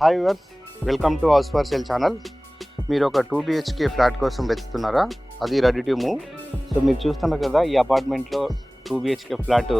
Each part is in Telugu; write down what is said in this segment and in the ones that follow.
Hi viewers welcome to house for sale channel మీరు ఒక టూ బిహెచ్కే ఫ్లాట్ కోసం వెతుకుతున్నారా? అది రెడీ టు మూవ్ సో మీరు చూస్తున్నారు కదా ఈ అపార్ట్మెంట్లో టూ బిహెచ్కే ఫ్లాట్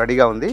రెడీగా ఉంది.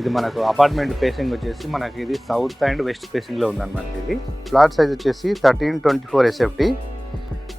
ఇది మనకు అపార్ట్మెంట్ ఫేసింగ్ వచ్చేసి మనకి ఇది సౌత్ అండ్ వెస్ట్ ఫేసింగ్లో ఉందన్నమాట ఇది. ఫ్లాట్ సైజ్ వచ్చేసి thirteen twenty four SFT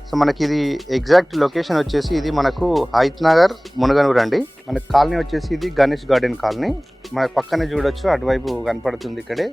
so మనకి ఇది ఎగ్జాక్ట్ లొకేషన్ వచ్చేసి ఇది మనకు హైత్ నగర్ మునగనూరు అండి. మనకి కాలనీ వచ్చేసి ఇది గణేష్ గార్డెన్ కాలనీ. మన పక్కనే చూడొచ్చు అటువైపు కనపడుతుంది ఇక్కడే.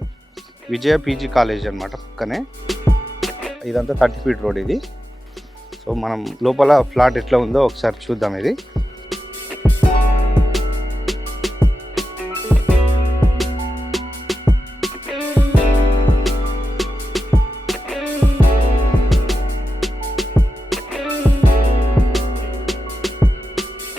విజయ పీజీ కాలేజ్ అనమాట పక్కనే. ఇదంతా థర్టీ ఫీట్ రోడ్ ఇది. సో మనం లోపల ఫ్లాట్ ఎట్లా ఉందో ఒకసారి చూద్దాం ఇది.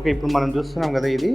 ఓకే ఇప్పుడు మనం చూస్తున్నాం కదా ఇది.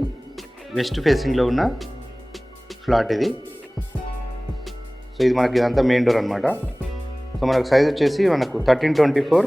వెస్ట్ ఫేసింగ్లో ఉన్న ఫ్లాట్ ఇది. సో ఇది మనకి ఇదంతా మెయిన్ డోర్ అనమాట సో మనకు సైజ్ వచ్చేసి మనకు థర్టీన్ ట్వంటీ ఫోర్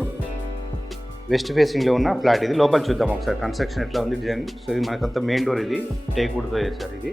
వెస్ట్ ఫేసింగ్లో ఉన్న ఫ్లాట్ ఇది. లోపల చూద్దాం ఒకసారి. కన్స్ట్రక్షన్ ఎట్లా ఉంది డిజైన్ సో ఇది మనకంతా మెయిన్ డోర్ ఇది. టేకుడ్తో చేశారు ఇది.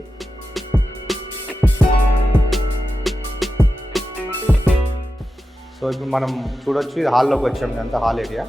సో ఇప్పుడు మనం చూడొచ్చు ఇది హాల్లోకి వచ్చాము ఇదంతా హాల్ ఏరియా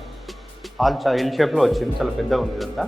హాల్ చాలా ఎల్ షేప్లో వచ్చింది. చాలా పెద్దగా ఉంది ఇదంతా.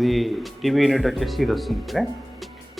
ఇది టీవీ యూనిట్ వచ్చేసి ఇది వస్తుంది ఇక్కడే.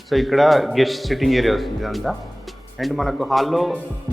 సో ఇక్కడ గెస్ట్ సిట్టింగ్ ఏరియా వస్తుంది ఇదంతా. అండ్ మనకు హాల్లో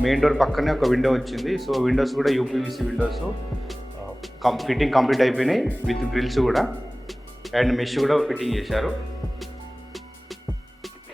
మెయిన్ డోర్ పక్కనే ఒక విండో వచ్చింది. సో విండోస్ కూడా యూపీవీసీ విండోస్. కం ఫిట్టింగ్ కంప్లీట్ అయిపోయినాయి విత్ గ్రిల్స్ కూడా. అండ్ మెష్ కూడా ఫిట్టింగ్ చేశారు.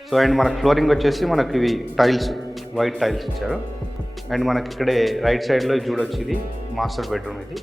సో అండ్ మనకు ఫ్లోరింగ్ వచ్చేసి మనకి ఇవి టైల్స్ వైట్ టైల్స్ ఇచ్చారు. అండ్ మనకి ఇక్కడే రైట్ సైడ్లో చూడొచ్చు ఇది మాస్టర్ బెడ్రూమ్ ఇది.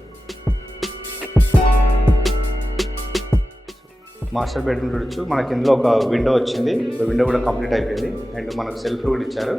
మాస్టర్ బెడ్రూమ్ చూడొచ్చు. మనకి ఇందులో ఒక విండో వచ్చింది. విండో కూడా కంప్లీట్ అయిపోయింది. అండ్ మనకు సెల్ఫ్ కూడా ఇచ్చారు.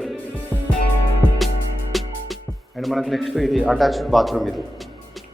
అండ్ మనకు నెక్స్ట్ ఇది అటాచ్డ్ బాత్రూమ్ ఇది.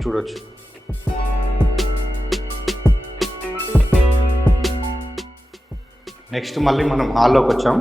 చూడొచ్చు. నెక్స్ట్ మళ్ళీ మనం హాల్లోకి వచ్చాం.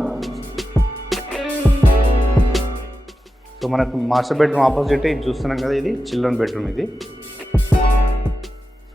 సో మనకు మాస్టర్ బెడ్రూమ్ ఆపోజిట్ ఇది చూస్తున్నాం కదా ఇది చిల్డ్రన్ బెడ్రూమ్ ఇది.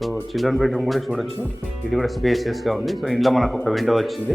సో చిల్డ్రన్ బెడ్రూమ్ కూడా చూడొచ్చు. ఇది కూడా స్పేసియస్గా ఉంది. సో ఇంట్లో మనకు ఒక విండో వచ్చింది.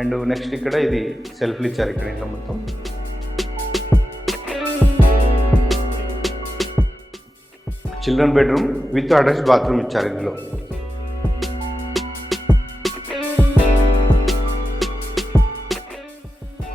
అండ్ నెక్స్ట్ ఇక్కడ ఇది సెల్ఫ్లు ఇచ్చారు ఇక్కడ ఇంట్లో మొత్తం. Children bedroom with attached bathroom ఇచ్చారు ఇందులో.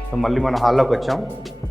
సో మళ్ళీ మన హాల్లోకి వచ్చాం.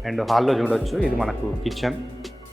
అండ్ హాల్లో చూడొచ్చు. ఇది మనకు కిచెన్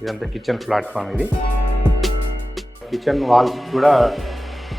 ఇదంతా కిచెన్ ప్లాట్ఫామ్ ఇది. కిచెన్ వాల్స్ కూడా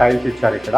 టైల్స్ ఇచ్చారు ఇక్కడ.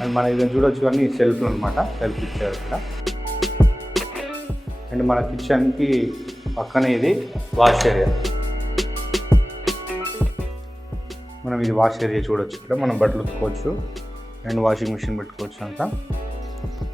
అండ్ మన ఇది చూడొచ్చు అన్ని సెల్ఫ్లు అనమాట సెల్ఫ్ ఇచ్చారు ఇక్కడ. అండ్ మన కిచెన్కి పక్కనే ఇది వాష్ ఏరియా మనం ఇది వాష్ ఏరియా చూడొచ్చు ఇక్కడ. మనం బట్టలు ఉతుకోవచ్చు అండ్ వాషింగ్ మిషన్ పెట్టుకోవచ్చు అంతా.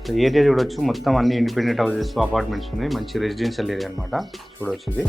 సో ఏరియా చూడొచ్చు. మొత్తం అన్ని ఇండిపెండెంట్ హౌసెస్ అపార్ట్మెంట్స్ ఉన్నాయి. మంచి రెసిడెన్షియల్ ఏరియా అనమాట చూడొచ్చు ఇది.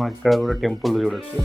మనకి ఇక్కడ కూడా టెంపుల్ చూడొచ్చు.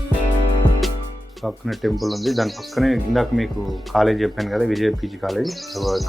పక్కనే టెంపుల్ ఉంది. దాని పక్కనే ఇందాక మీకు కాలేజ్ చెప్పాను కదా విజయ పీజీ కాలేజ్.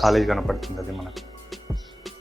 కాలేజ్ కనపడుతుంది అది మనకు.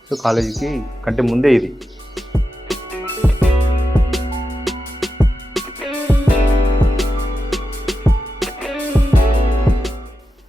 సో కాలేజీకి కంటే ముందే ఇది.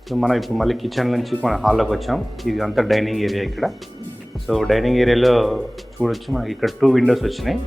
సో మనం ఇప్పుడు మళ్ళీ కిచెన్ నుంచి మన హాల్లోకి వచ్చాం. ఇది అంతా డైనింగ్ ఏరియా ఇక్కడ. సో డైనింగ్ ఏరియాలో చూడొచ్చు. మనకి ఇక్కడ టూ విండోస్ వచ్చినాయి.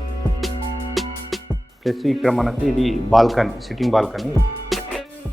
ప్లస్ ఇక్కడ మనకి ఇది balcony sitting balcony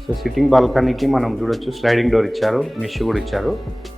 so sitting బాల్కనీకి మనం చూడొచ్చు స్లైడింగ్ డోర్ ఇచ్చారు మెష్ కూడా ఇచ్చారు.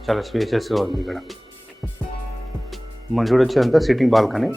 చాలా స్పేసెస్గా ఉంది ఇక్కడ. మనం చూడొచ్చు అంతా సిట్టింగ్ బాల్కనీ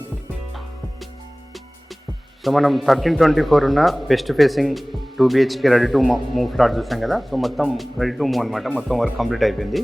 సో మనం థర్టీన్ ట్వంటీ ఫోర్ ఉన్న west facing two BHK ready to move flat చూసాం కదా. సో మొత్తం రెడీ టు మూవ్ అనమాట మొత్తం వర్క్ కంప్లీట్ అయిపోయింది.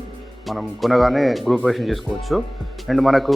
మనం కొనగానే గ్రూప్ గ్రూపేషన్ చేసుకోవచ్చు. అండ్ మనకు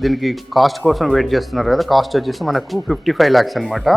దీనికి కాస్ట్ కోసం వెయిట్ చేస్తున్నారు కదా. కాస్ట్ వచ్చేసి మనకు ఫిఫ్టీ ఫైవ్ ల్యాక్స్ అనమాట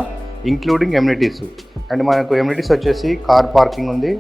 ఇంక్లూడింగ్ ఎమ్యూనిటీస్. అండ్ మనకు ఎమ్యూనిటీస్ వచ్చేసి కార్ పార్కింగ్ ఉంది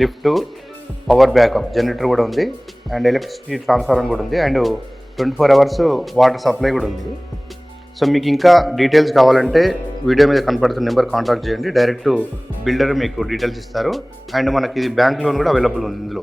లిఫ్ట్ పవర్ బ్యాకప్ జనరేటర్ కూడా ఉంది అండ్ ఎలక్ట్రిసిటీ ట్రాన్స్ఫార్మర్ కూడా ఉంది and twenty four hours water supply కూడా ఉంది. సో మీకు ఇంకా డీటెయిల్స్ కావాలంటే వీడియో మీద కనపడుతున్న నెంబర్ కాంటాక్ట్ చేయండి డైరెక్ట్ బిల్డర్ మీకు డీటెయిల్స్ ఇస్తారు అండ్ మనకి ఇది బ్యాంక్ లోన్ కూడా అవైలబుల్ ఉంది ఇందులో.